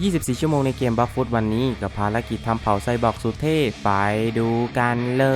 24 ชั่วโมงในเกมบัฟฟุตวันนี้ กับภารกิจทำเผาไซบอร์กสุดเท่ไปดูกันเล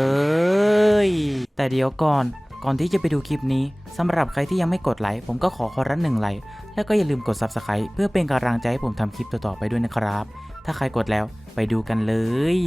ย แต่เดี๋ยวก่อนก่อนที่จะไปดูคลิปนี้สำหรับใครที่ยังไม่กดไลค์ผมก็ขอขอรันหนึ่งไลค์แล้วก็อย่าลืมกด Subscribe เพื่อเป็นกำลังใจให้ผมทำคลิปต่อๆไปด้วยนะครับ ถ้าใครกดแล้วไปดูกันเลย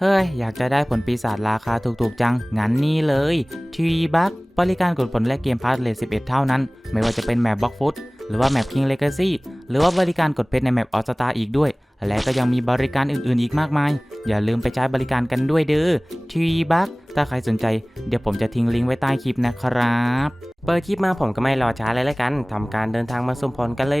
เฮ้ย อยากจะได้ผลปีศาจราคาถูกๆจัง งั้นนี่เลยทีบัคบริการกดผลแลกเกมพาร์ทเลท11 เท่านั้น ไม่ว่าจะเป็นแมปบล็อกฟุต หรือว่าแมป King Legacy หรือว่าบริการกดเพชรในแมปออสตาอีกด้วย และก็ยังมีบริการอื่นๆอีกมากมาย อย่าลืมไปใช้บริการกันด้วยเด้อทีบักถ้าใครสนใจ เดี๋ยวผมจะทิ้งลิงก์ไว้ใต้คลิปนะครับ เปิดคลิปมาผมก็ไม่รอช้าเลยแล้วกันทำการเดินทางมาสุ่มผลกันเลย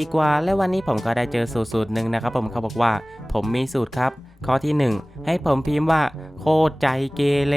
ดีกว่า และวันนี้ผมก็ได้เจอสูตรสูตรหนึ่งนะครับผมเขาบอกว่า ผมมีสูตรครับ ข้อที่ 1 ให้ผมพิมพ์ว่า โคตรใจเกเร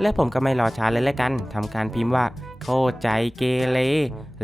และผมก็ไม่รอช้าเลยแล้วกันทำการพิมพ์ว่า โคตรใจเกเร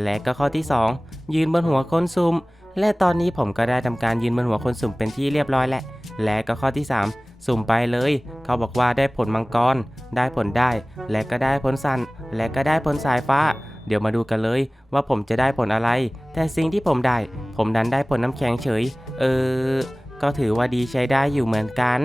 และก็ข้อที่ 2 ยืนบนหัวคนสุ่มและตอนนี้ผมก็ได้ทำการยืนบนหัวคนสุ่มเป็นที่เรียบร้อยแล้วและก็ข้อที่ 3สุ่มไปเลย เขาบอกว่าได้ผลมังกร ได้ผลได้ และก็ได้ผลสัน และก็ได้ผลสายฟ้า เดี๋ยวมาดูกันเลยว่าผมจะได้ผลอะไร แต่สิ่งที่ผมได้ ผมดันได้ผลน้ำแข็งเฉย เออ ก็ถือว่าดีใช้ได้อยู่เหมือนกัน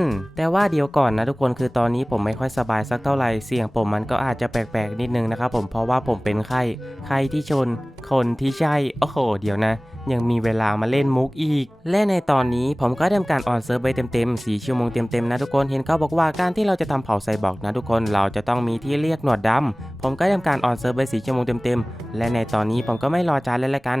แต่ว่าเดี๋ยวก่อนนะทุกคนคือตอนนี้ผมไม่ค่อยสบายสักเท่าไหร่เสียงผมมันก็อาจจะแปลกๆนิดนึงนะครับผมเพราะว่าผมเป็นไข้ไข้ที่ชน คนที่ใช่โอ้โห เดี๋ยวนะ ยังมีเวลามาเล่นมุกอีก และในตอนนี้ผมก็ได้ทำการออนเซิร์ฟไปเต็มๆ4ชั่วโมงเต็มๆนะทุกคนเห็นเขาบอกว่าการที่เราจะทำเผาไซบอร์กนะทุกคนเราจะต้องมีที่เรียกหนวดดำผมก็ได้ทำการออนเซิร์ฟไป4ชั่วโมงเต็มๆและในตอนนี้ผมก็ไม่รอจานแล้วละกัน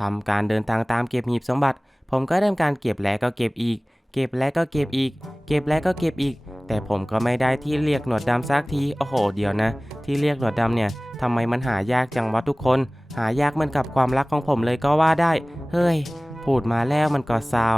ทำการเดินทางตามเก็บหีบสมบัติ ผมก็ได้ทำการเก็บแล้วก็เก็บอีก เก็บแล้วก็เก็บอีก เก็บแล้วก็เก็บอีก แต่ผมก็ไม่ได้ที่เรียกหนวดดำสักทีโอ้โหเดี๋ยวนะ ที่เรียกหนวดดำเนี่ยทำไมมันหายากจังวะทุกคน หายากเหมือนกับความรักของผมเลยก็ว่าได้ เฮ้ย พูดมาแล้วมันก็เศร้า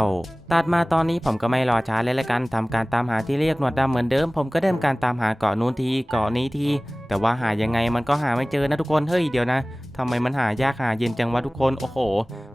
ตัดมาตอนนี้ผมก็ไม่รอช้าเลยละกันทำการตามหาที่เรียกหนวดดำเหมือนเดิม ผมก็เดิมการตามหาเกาะนู้นทีเกาะนี้ทีแต่ว่าหายังไงมันก็หาไม่เจอนะทุกคน เฮ้ยเดี๋ยวนะทำไมมันหายากหาเย็นจังวะทุกคน โอ้โห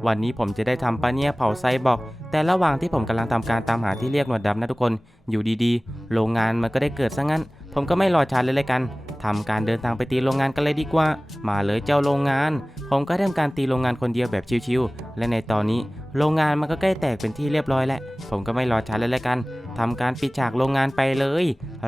วันนี้ผมจะได้ทำปะเนี่ยเผาไซบอก แต่ระหว่างที่ผมกำลังทำการตามหาที่เรียกหนวดดำนะทุกคน อยู่ดีๆ โรงงานมันก็ได้เกิดซะงั้น ผมก็ไม่รอช้าเลยลยกัน ทำการเดินทางไปตีโรงงานกันเลยดีกว่า มาเลยเจ้าโรงงาน ผมก็ทำการตีโรงงานคนเดียวแบบชิวๆและในตอนนี้ โรงงานมันก็ใกล้แตกเป็นที่เรียบร้อยแล้ว ผมก็ไม่รอช้าเลยละกันทำการปิดฉากโรงงานไปเลย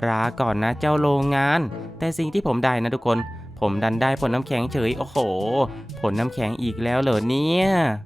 ราก่อนนะเจ้าโรงงาน แต่สิ่งที่ผมได้นะทุกคน ผมดันได้ผลน้ำแข็งเฉย โอ้โห ผลน้ำแข็งอีกแล้วเหรอเนี่ย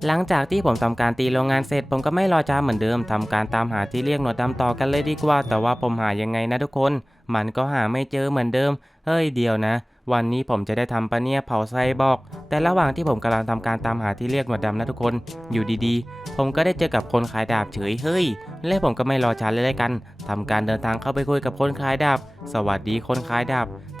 หลังจากที่ผมทำการตีโรงงานเสร็จ ผมก็ไม่รอช้าเหมือนเดิมทำการตามหาที่เรียกหนวดดำต่อกันเลยดีกว่า แต่ว่าผมหายังไงนะทุกคน มันก็หาไม่เจอเหมือนเดิม เฮ้ยเดียวนะ วันนี้ผมจะได้ทำปะเนี่ยเผาไส้บอก แต่ระหว่างที่ผมกำลังทำการตามหาที่เรียกหนวดดำนะทุกคน อยู่ดีๆ ผมก็ได้เจอกับคนขายดาบเฉยเฮ้ย และผมก็ไม่รอช้าเลยกันทำการเดินทางเข้าไปคุยกับคนขายดาบ สวัสดีคนขายดาบ แ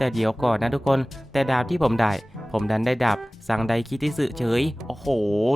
ต่เดี๋ยวก่อนนะทุกคน แต่ดาบที่ผมได้ ผมดันได้ดาบสั่งไดคิติสึเฉย โอ้โห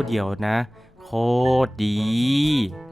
เดี๋ยวนะโคตรดี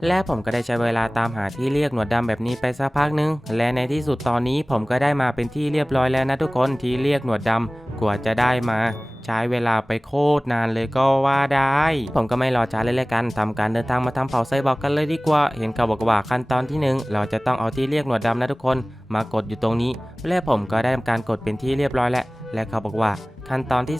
และผมก็ได้ใช้เวลาตามหาที่เรียกหนวดดำแบบนี้ไปสักพักนึง และในที่สุดตอนนี้ผมก็ได้มาเป็นที่เรียบร้อยแล้วนะทุกคนที่เรียกหนวดดำกว่าจะได้มา ใช้เวลาไปโคตรนานเลยก็ว่าได้ ผมก็ไม่รอช้าเลยละกันทำการเดินทางมาทำเผาไส้บอกกันเลยดีกว่า เห็นเขาบอกว่าขั้นตอนที่หนึ่งเราจะต้องเอาที่เรียกหนวดดำนะทุกคน มากดอยู่ตรงนี้และผมก็ได้ทำการกดเป็นที่เรียบร้อยแล้วและเขาบอกว่าขั้นตอนที่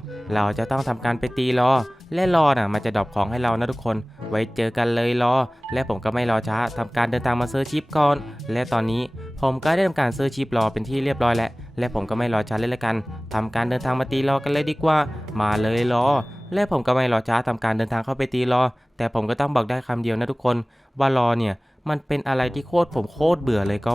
2 เราจะต้องทำการไปตีรอและรอน่ะมันจะดรอปของให้เรานะทุกคน ไว้เจอกันเลยรอ และผมก็ไม่รอช้าทำการเดินทางมาซื้อชิปก่อน และตอนนี้ ผมก็ได้ทำการซื้อชิปรอเป็นที่เรียบร้อยแล้ว และผมก็ไม่รอช้าเลยละกันทำการเดินทางมาตีรอกันเลยดีกว่า มาเลยรอ และผมก็ไม่รอช้าทำการเดินทางเข้าไปตีรอ แต่ผมก็ต้องบอกได้คำเดียวนะทุกคน ว่ารอเนี่ยมันเป็นอะไรที่โคตรผมโคตรเบื่อเลยก็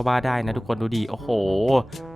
ว่าได้นะทุกคนดูดีโอ้โห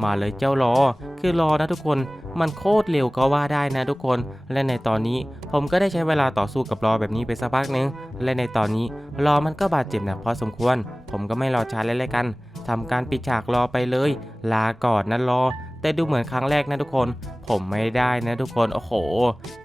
มาเลยเจ้ารอ คือรอนะทุกคนมันโคตรเร็วก็ว่าได้นะทุกคน และในตอนนี้ผมก็ได้ใช้เวลาต่อสู้กับรอแบบนี้ไปสักพักนึง และในตอนนี้รอมันก็บาดเจ็บหนักพอสมควร ผมก็ไม่รอช้าเลยเลยกัน ทำการปิดฉากรอไปเลย ลาก่อนนะรอ แต่ดูเหมือนครั้งแรกนะทุกคน ผมไม่ได้นะทุกคน โอ้โห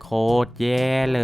โคตรแย่เล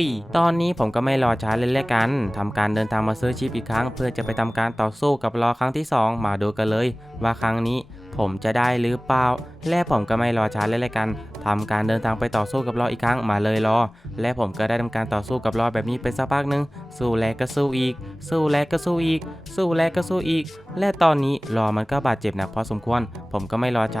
ย ตอนนี้ผมก็ไม่รอช้าเลยแล้วกันทำการเดินทางมาซื้อชิปอีกครั้ง เพื่อจะไปทำการต่อสู้กับรอครั้งที่ 2 มาดูกันเลย ว่าครั้งนี้ผมจะได้หรือเปล่า และผมก็ไม่รอช้าเลยแล้วกัน ทำการเดินทางไปต่อสู้กับรออีกครั้งมาเลยรอและผมก็ได้ทำการต่อสู้กับรอแบบนี้ไปสักพักหนึ่งสู้แลก็สู้อีก สู้แลก็สู้อีก สู้แลก็สู้อีก และตอนนี้รอมันก็บาดเจ็บหนักพอสมควร ผมก็ไม่รอช้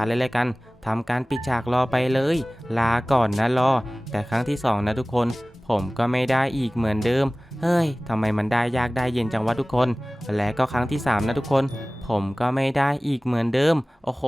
าเลยเลยกันทำการปิดฉากรอไปเลย ลาก่อนนะรอ แต่ครั้งที่สองนะทุกคน ผมก็ไม่ได้อีกเหมือนเดิม เฮ้ยทำไมมันได้ยากได้เย็นจังวะทุกคน และก็ครั้งที่สามนะทุกคน ผมก็ไม่ได้อีกเหมือนเดิม โอ้โห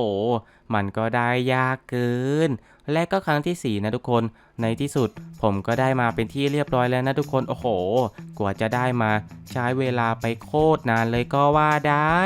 มันก็ได้ยากเกิน และก็ครั้งที่สี่นะทุกคน ในที่สุดผมก็ได้มาเป็นที่เรียบร้อยแล้วนะทุกคน โอ้โห กว่าจะได้มาใช้เวลาไปโคตรนานเลยก็ว่าได้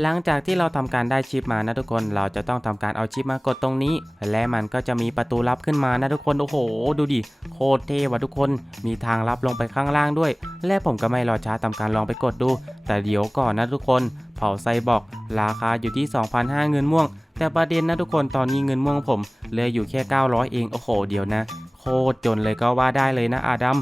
หลังจากที่เราทำการได้ชิปมานะทุกคน เราจะต้องทำการเอาชิปมากดตรงนี้ และมันก็จะมีประตูลับขึ้นมานะทุกคน โอ้โห ดูดิ โคตรเท่ว่ะทุกคน มีทางลับลงไปข้างล่างด้วย และผมก็ไม่รอช้าทำการลองไปกดดู แต่เดี๋ยวก่อนนะทุกคน เผาไซบอกราคาอยู่ที่ 2,500เงินม่วง แต่ประเด็นนะทุกคนตอนนี้เงินม่วงผมเหลืออยู่แค่ 900 เองโอ้โหเดี๋ยวนะโคตรจนเลยก็ว่าได้เลยนะอาดัม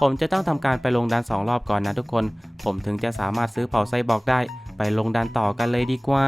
ผมจะต้องทำการไปลงดัน 2 รอบก่อนนะทุกคน ผมถึงจะสามารถซื้อเผาไซบอกได้ ไปลงดันต่อกันเลยดีกว่า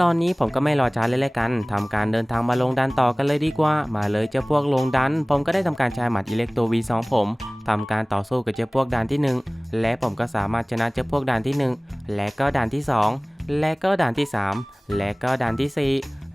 ตอนนี้ผมก็ไม่รอช้าเลยแล้วกันทำการเดินทางมาลงดันต่อกันเลยดีกว่า มาเลยเจ้าพวกลงดัน ผมก็ได้ทำการใช้หมัดอิเล็กโตวีสองผมทำการต่อสู้กับเจ้าพวกด่านที่หนึ่งและผมก็สามารถชนะเจ้าพวกด่านที่หนึ่งและก็ด่านที่สอง และก็ด่านที่สามและก็ด่านที่สี่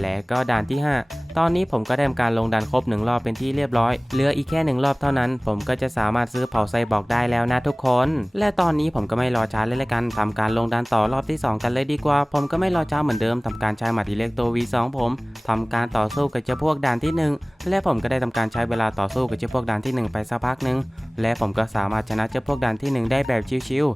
และก็ด่านที่ห้าตอนนี้ผมก็ได้ทำการลงดันครบหนึ่งรอบเป็นที่เรียบร้อย เหลืออีกแค่หนึ่งรอบเท่านั้น ผมก็จะสามารถซื้อเผาไซบอกได้แล้วนะทุกคน และตอนนี้ผมก็ไม่รอช้าเลยละกันทำการลงดันต่อรอบที่ 2 กันเลยดีกว่า ผมก็ไม่รอช้าเหมือนเดิมทำการใช้หมัดอิเล็กโตวีสองผมทำการต่อสู้กับเจ้าพวกด่านที่หนึ่งและผมก็ได้ทำการใช้เวลาต่อสู้กับเจ้าพวกด่านที่หนึ่งไปสักพักหนึ่งและผมก็สามารถชนะเจ้าพวกด่านที่หนึ่งได้แบบชิว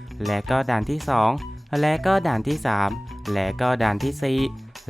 ๆและก็ด่านที่สอง และก็ด่านที่สามและก็ด่านที่สี่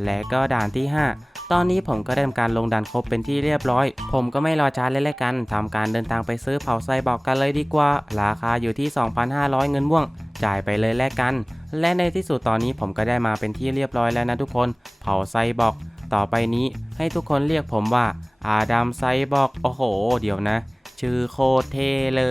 และก็ด่านที่ห้าตอนนี้ผมก็ได้ทำการลงดันครบเป็นที่เรียบร้อย ผมก็ไม่รอช้าเลยละกันทำการเดินทางไปซื้อเผาไซบอกกันเลยดีกว่า ราคาอยู่ที่ 2,500 เงินม่วง จ่ายไปเลยแลกกัน และในที่สุดตอนนี้ผมก็ได้มาเป็นที่เรียบร้อยแล้วนะทุกคน เผาไซบอก ต่อไปนี้ให้ทุกคนเรียกผมว่าอาดัมไซบอกโอ้โห เดี๋ยวนะ ชื่อโคตรเทเล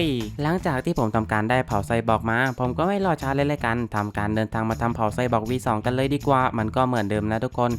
ย หลังจากที่ผมทำการได้เผาไซบอกมา ผมก็ไม่รอช้าเลยละกันทำการเดินทางมาทำเผาไซบอก V2 กันเลยดีกว่า มันก็เหมือนเดิมนะทุกคน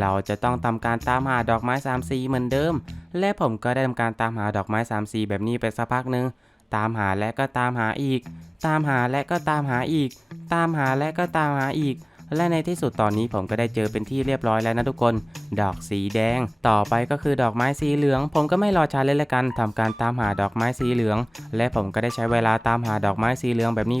เราจะต้องทำการตามหาดอกไม้3สีเหมือนเดิม และผมก็ได้ทำการตามหาดอกไม้3สีแบบนี้ไปสักพักหนึ่งตามหาและก็ตามหาอีก ตามหาและก็ตามหาอีก ตามหาและก็ตามหาอีก และในที่สุดตอนนี้ผมก็ได้เจอเป็นที่เรียบร้อยแล้วนะทุกคน ดอกสีแดง ต่อไปก็คือดอกไม้สีเหลือง ผมก็ไม่รอช้าเลยละกันทำการตามหาดอกไม้สีเหลือง และผมก็ได้ใช้เวลาตามหาดอกไม้สีเหลืองแบบนี้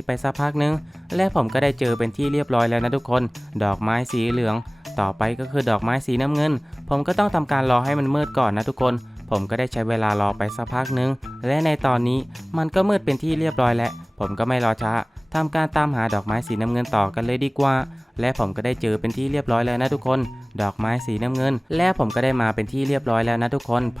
ไปสักพักหนึง และผมก็ได้เจอเป็นที่เรียบร้อยแล้วนะทุกคน ดอกไม้สีเหลือง ต่อไปก็คือดอกไม้สีน้ำเงิน ผมก็ต้องทำการรอให้มันมืดก่อนนะทุกคนผมก็ได้ใช้เวลารอไปสักพักหนึง และในตอนนี้มันก็มืดเป็นที่เรียบร้อยแล้ว ผมก็ไม่รอช้าทำการตามหาดอกไม้สีน้ำเงินต่อกันเลยดีกว่า และผมก็ได้เจอเป็นที่เรียบร้อยแล้วนะทุกคน ดอกไม้สีน้ำเงิน และผมก็ได้มาเป็นที่เรียบร้อยแล้วนะทุกคน เผ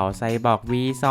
าไซบอก V2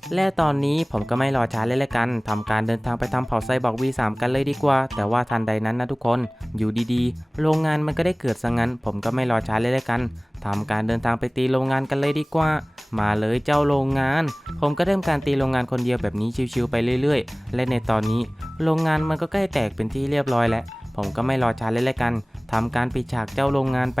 และตอนนี้ผมก็ไม่รอช้าเลยละกันทำการเดินทางไปทำเผาไซบอก V3 กันเลยดีกว่า แต่ว่าทันใดนั้นนะทุกคน อยู่ดีๆ โรงงานมันก็ได้เกิดซะงั้น ผมก็ไม่รอช้าเลยละกันทำการเดินทางไปตีโรงงานกันเลยดีกว่า มาเลยเจ้าโรงงาน ผมก็เริ่มการตีโรงงานคนเดียวแบบนี้ชิวๆไปเรื่อยๆ และในตอนนี้ โรงงานมันก็ใกล้แตกเป็นที่เรียบร้อยแล้ว ผมก็ไม่รอช้าเลยละกันทำการปิดฉากเจ้าโรงงานไป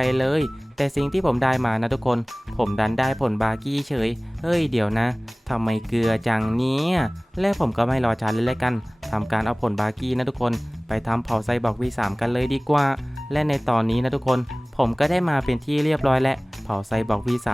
เลย แต่สิ่งที่ผมได้มานะทุกคน ผมดันได้ผลบากี้เฉย เฮ้ยเดี๋ยวนะทำไมเกลือจังเนี่ยและผมก็ไม่รอช้าเลยละกันทำการเอาผลบากี้นะทุกคน ไปทำเผาไซบอก V3 กันเลยดีกว่า และในตอนนี้นะทุกคน ผมก็ได้มาเป็นที่เรียบร้อยแล้วเผาไซบอก V3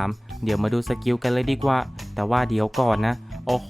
เดี๋ยวมาดูสกิลกันเลยดีกว่า แต่ว่าเดี๋ยวก่อนนะ โอ้โห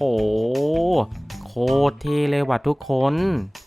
ตรเท่เลยว่ะทุกคน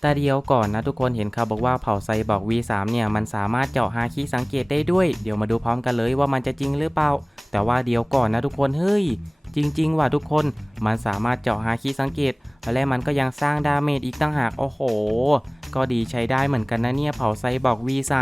แต่เดียวก่อนนะทุกคนเห็นเขาบอกว่าเผาไซบอก V3 เนี่ยมันสามารถเจาะฮาคิสังเกตได้ด้วย เดี๋ยวมาดูพร้อมกันเลยว่ามันจะจริงหรือเปล่า แต่ว่าเดี๋ยวก่อนนะทุกคนเฮ้ย จริง ๆ ว่ะทุกคน มันสามารถเจาะฮาคิสังเกต และมันก็ยังสร้างดาเมจอีกตั้งหากโอ้โหก็ดีใช้ได้เหมือนกันนะเนี่ยเผาไซบอก V3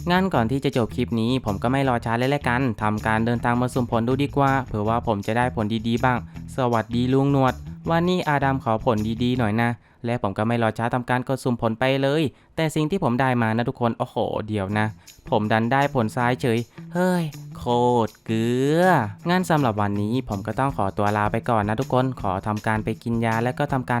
งั้นก่อนที่จะจบคลิปนี้ ผมก็ไม่รอช้าเลยละกันทำการเดินทางมาสุ่มผลดูดีกว่า เผื่อว่าผมจะได้ผลดีๆบ้าง สวัสดีลุงหนวด วันนี้อาดัมขอผลดีๆหน่อยนะ และผมก็ไม่รอช้าทำการกดสุ่มผลไปเลย แต่สิ่งที่ผมได้มานะทุกคน โอ้โห เดี๋ยวนะ ผมดันได้ผลซ้ายเฉย เฮ้ย โคตรเกลือ งั้นสำหรับวันนี้ผมก็ต้องขอตัวลาไปก่อนนะทุกคน ขอทำการไปกินยาแล้วก็ทำการ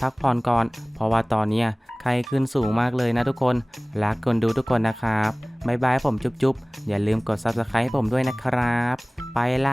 พักผ่อนก่อน เพราะว่าตอนเนี้ยไข้ขึ้นสูงมากเลยนะทุกคน รักคนดูทุกคนนะครับ บ๊ายบายผมจุ๊บๆ อย่าลืมกด subscribe ให้ผมด้วยนะครับ ไปละ